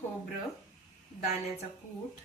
खोबरं दाण्याचा कूट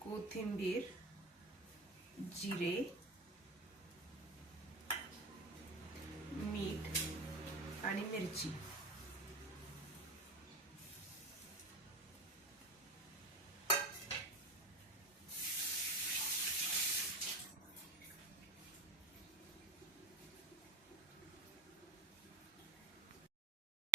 कोथिंबीर जिरे मीठ आणि मिरची.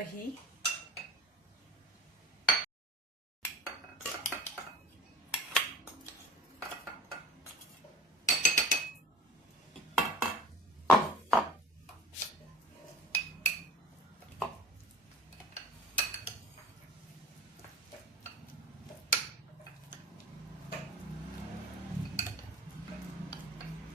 दही.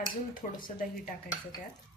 अजून थोडंसं दही टाकायचं त्यात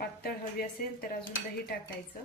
पातळ हवी असेल तर अजून दही टाकायचं.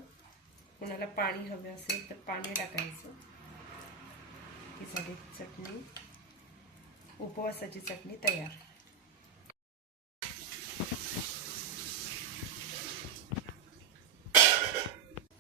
कुणाला पाणी हवे असेल तर पाणी टाकायचं. ही झाली चटणी. उपवासाची चटणी तयार.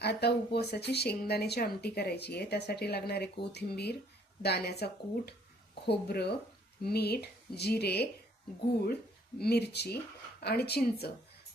आता उपवासाची शेंगदाण्याची आमटी करायची आहे. त्यासाठी लागणारे कोथिंबीर दाण्याचा कूट खोबरं मीठ जिरे गूळ मिरची आणि चिंच.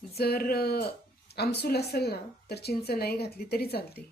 जर आमसूल असेल ना तर चिंच नाही घातली तरी चालते.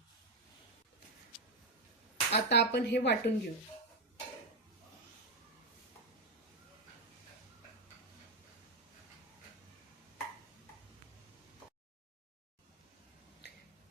आता आपण हे वाटून घेऊ.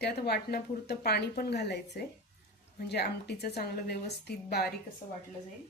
त्यात वाटण्यापुरतं पाणी पण घालायचंय. म्हणजे आमटीचं चांगलं व्यवस्थित बारीक असं वाटलं जाईल.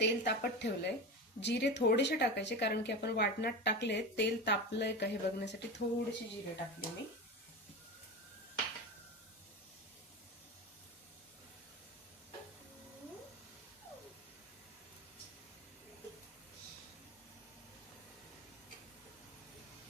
तेल तापत ठेवलंय. जिरे थोडेसे टाकायचे कारण की आपण वाटणात टाकले तेल तापलंय का हे बघण्यासाठी थोडेसे जिरे टाकले मी.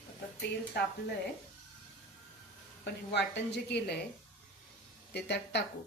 आता तेल तापलंय पण वाटण जे केलंय ते त्यात टाकू.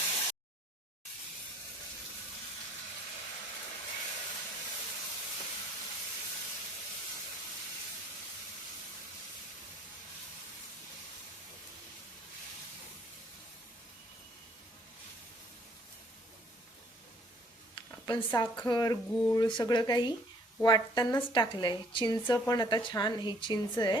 आपण साखर गूळ सगळं काही वाटतानाच टाकलंय. चिंच पण आता छान ही चिंच आहे.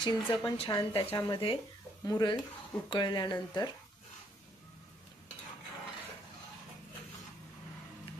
चिंच पण छान त्याच्यामध्ये मुरल उकळल्यानंतर.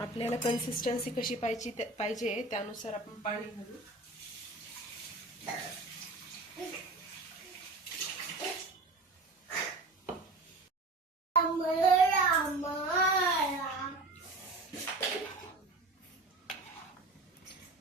आपल्याला कन्सिस्टन्सी कशी पाहिजे पाहिजे त्यानुसार आपण पाणी घालू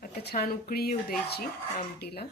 आता छान उकळी येऊ द्यायची आमटीला.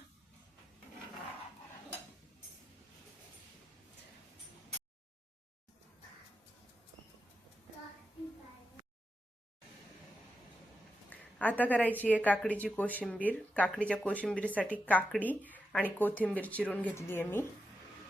आता करायची आहे काकडीची कोशिंबीर. काकडीच्या कोशिंबीरसाठी काकडी आणि कोथिंबीर चिरून घेतली आहे मी.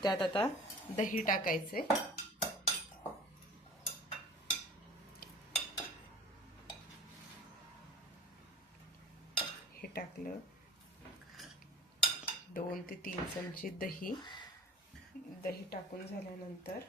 त्यात आता दही टाकायचे टाकलं. दोन ते तीन चमचे दही. दही टाकून झाल्यानंतर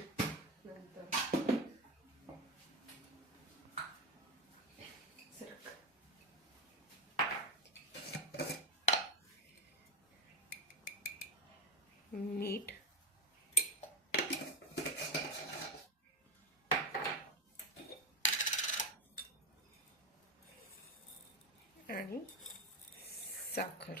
साखर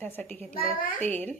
त्यासाठी घेतलंय तेल.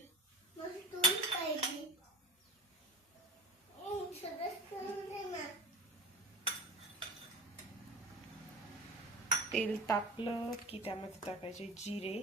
तेल तापलं की त्यामध्ये टाकायचे जिरे.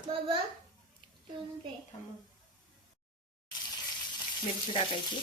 बाबा थांब. मिरची टाकायची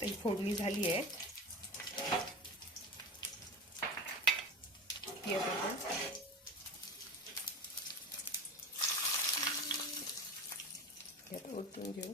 तर फोडणी झाली आहे ती आता आपण यात ओतून घेऊ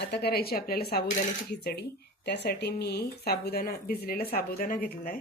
आता करायची आपल्याला साबुदाण्याची खिचडी. त्यासाठी मी साबुदाणा भिजलेला साबुदाणा घेतला आहे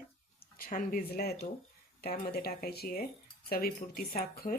छान भिजला आहे तो. त्यामध्ये टाकायची आहे चवीपुरती साखर.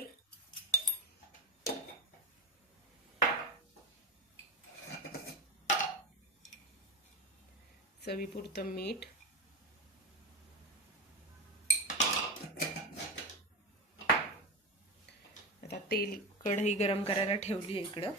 चवीपुरतं मीठ. आता तेल कढई गरम करायला ठेवली आहे इकडं.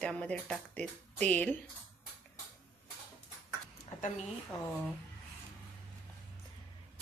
त्यामध्ये टाकते तेल. आता मी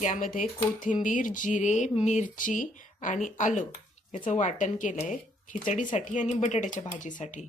यामध्ये कोथिंबीर जिरे मिरची आणि आलं याचं वाटण केलं आहे खिचडीसाठी आणि बटाट्याच्या भाजीसाठी.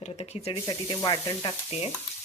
तर आता खिचडीसाठी ते वाटण टाकते. आहे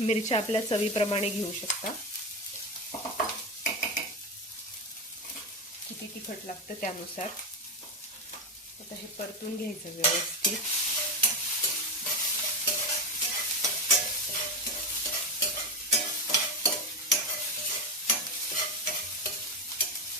मिरच्या आपल्या चवीप्रमाणे घेऊ शकता. किती तिखट लागतं त्यानुसार. आता हे परतून घ्यायचं व्यवस्थित.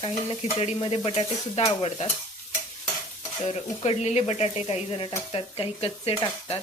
काहींना खिचडीमध्ये बटाटे सुद्धा आवडतात. तर उकडलेले बटाटे काही जण टाकतात काही कच्चे टाकतात.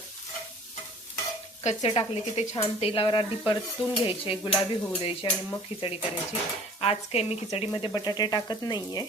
कच्चे टाकले की ते छान तेलावर आधी परतून घ्यायचे गुलाबी होऊ द्यायचे आणि मग खिचडी करायची. आज काही मी खिचडीमध्ये बटाटे टाकत नाहीये.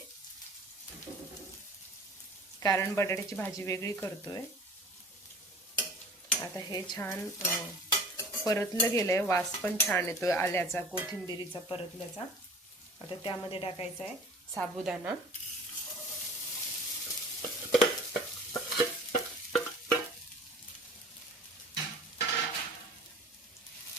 कारण बटाट्याची भाजी वेगळी करतोय. आता हे छान परतलं परतलं गेलंय. वास पण छान येतोय आल्याचा कोथिंबिरीचा परतल्याचा. आता त्यामध्ये टाकायचा आहे साबुदाणा.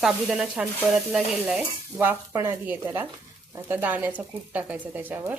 साबुदाणा छान परतला गेलाय. वाफ पण आली आहे त्याला. आता दाण्याचा कूट टाकायचा त्याच्यावर.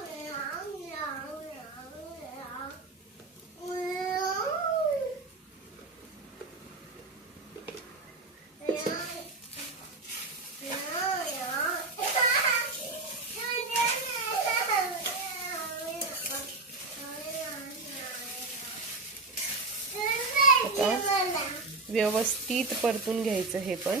व्यवस्थित परतून घ्यायचं हे पण.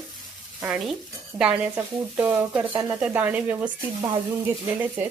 आणि दाण्याचा कूट करताना तर दाणे व्यवस्थित भाजून घेतलेलेच आहेत.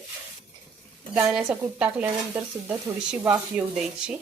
दाण्याचा कूट टाकल्यानंतर सुद्धा थोडीशी वाफ येऊ द्यायची.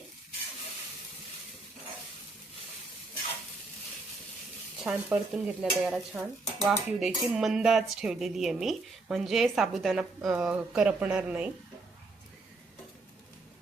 छान परतून घेतल्या तर याला छान वाफ येऊ द्यायची. मंदाच ठेवलेली आहे मी. म्हणजे साबुदाणा करपणार नाही.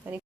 आणि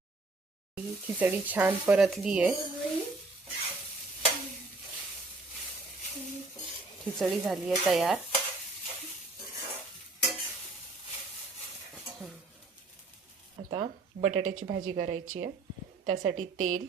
खिचडी छान परतली आहे. खिचडी झाली आहे तयार. आता बटाट्याची भाजी करायची आहे. त्यासाठी तेल.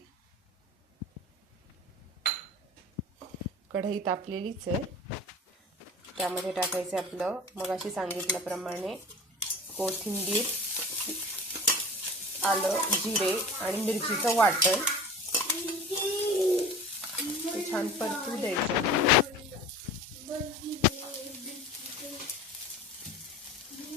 कढई तापलेलीच आहे. त्यामध्ये टाकायचं आपलं मगाशी सांगितल्याप्रमाणे कोथिंबीर आलं जिरे आणि मिरचीचं वाटण. छान परतू द्यायचं.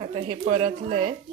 आता हे परतलं आहे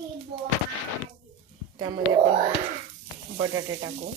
त्यामध्ये आपण बटाटे टाकू.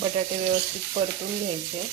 बटाटे व्यवस्थित परतून घ्यायचे.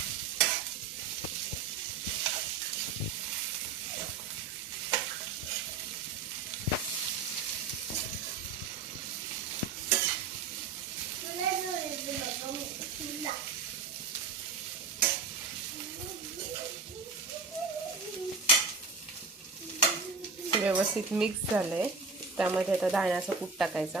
व्यवस्थित मिक्स झालं आहे त्यामध्ये आता दाण्याचा कूट टाकायचा.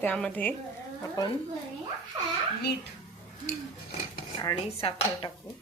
त्यामध्ये आपण मीठ आणि साखर टाकू.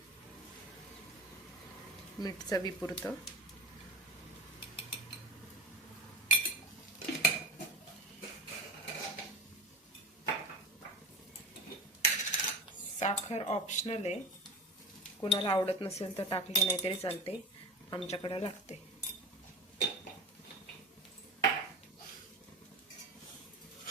मीठ चवीपुरतं. साखर ऑप्शनल आहे. कुणाला आवडत नसेल तर टाकली नाही तरी चालते. आमच्याकडे लागते.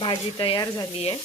भाजी तयार झाली आहे.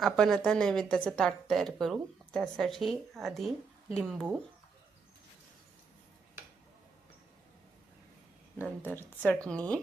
आपण आता नैवेद्याचं ताट तयार करू. त्यासाठी आधी लिंबू नंतर चटणी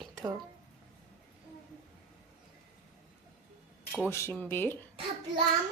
इथं कोशिंबीर थपलाम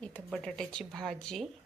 इथं बटाट्याची भाजी.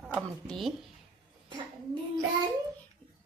आमटी.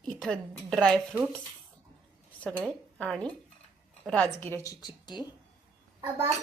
इथं ड्रायफ्रुट्स सगळे आणि राजगिऱ्याची चिक्की. अबाम.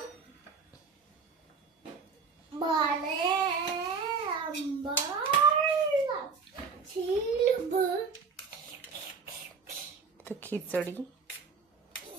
इथं खिचडी.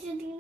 आणि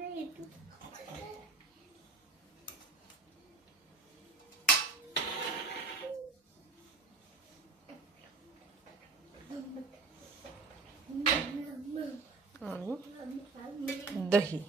दही.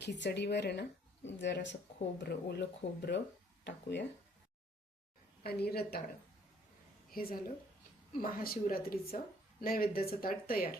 खिचडीवर आहे ना जरासं खोबरं ओलं खोबरं टाकूया. आणि रताळं. हे झालं महाशिवरात्रीचं नैवेद्याचं ताट तयार.